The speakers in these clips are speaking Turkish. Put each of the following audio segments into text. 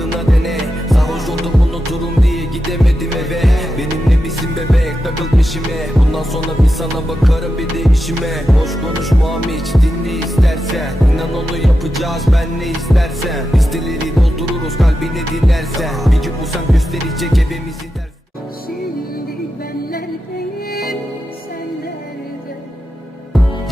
aklına dene. Sarhoş oldum unuturum diye gidemedim eve. Benimle misin bebek? Takılmışım e Bundan sonra bir sana bakarım bir de işime. Boş konuşmam hiç dinle istersen. İnan onu yapacağız ben ne istersen Listeleri doldururuz kalbini dinlersen. Bir gün bu sen gösterecek evimizi dersen.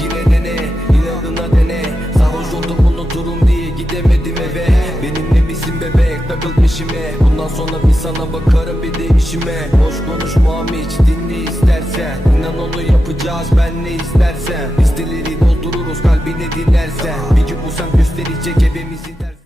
Yine dene, inadına dene. Sarhoş oldum unuturum diye gidemedim eve. Benim misin bebek takıl peşime Bundan sonra bir sana bakarım bir de işime. Boş konuşmam hiç dinle istersen. İnan onu yapacağız ben ne istersen Listeleri doldururuz kalbini dinlersen. Bir gün bu sen gösterecek evimizi dersen.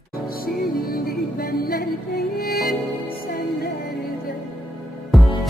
Şimdi ben neredeyim? Sen nerede?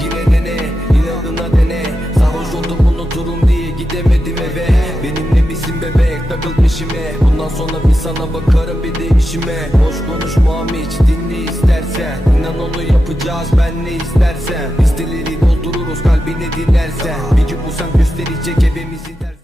Yine dene inadına dene. Sarhoş oldum unuturum diye gidemedim eve. Benimle misin bebek takıl işime Bundan sonra bir sana bakarım bir de işime. Boş konuşma hiç dinle istersen. İnan onu yapacağız ben ne istersen Listeleri doldururuz kalbini dinlersen Bir gün bu sen gösterecek evimizi dersen